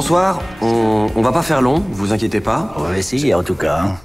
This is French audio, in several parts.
Bonsoir, on, on va pas faire long, vous inquiétez pas. On va essayer en tout cas. hein.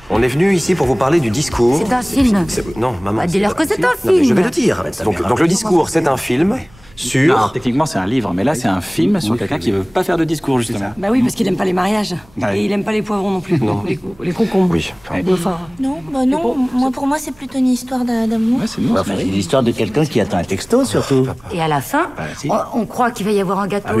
On est venu ici pour vous parler du discours. C'est un film. Non, maman. Bah, dis-leur que c'est un Non, mais je film. vais le dire. Donc, donc le discours, c'est un film sur. Non, techniquement, c'est un livre, mais là, c'est un film sur quelqu'un qui veut pas faire de discours, justement. Bah oui, parce qu'il aime pas les mariages. Ouais. Et il aime pas les poivrons non plus. Les, co- les concombres. Oui. Enfin, Non, bah non, moi pour moi c'est plutôt une histoire d'a- d'amour. Ouais, c'est bon. Bah, enfin, c'est l'histoire de quelqu'un qui attend un texto surtout. Et à la fin, Bah, si. on, on croit qu'il va y avoir un gâteau au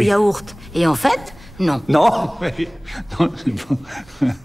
yaourt. Et en fait, non. Non.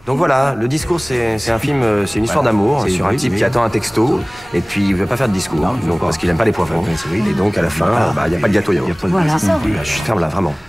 Donc voilà, le discours, c'est c'est un film, euh, c'est une histoire d'amour C'est- sur un type oui. qui attend un texto et puis il veut pas faire de discours. Non, il veut donc, pas. parce qu'il aime pas les poivrons. Ouais, c'est oui. Et donc à la fin, Voilà. bah, il n'y a pas de gâteau yaourt. Y a pas de- Voilà. c'est ça. Bah, je ferme là, vraiment.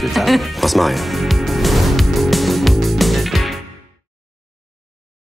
C'est ça. On va se marier.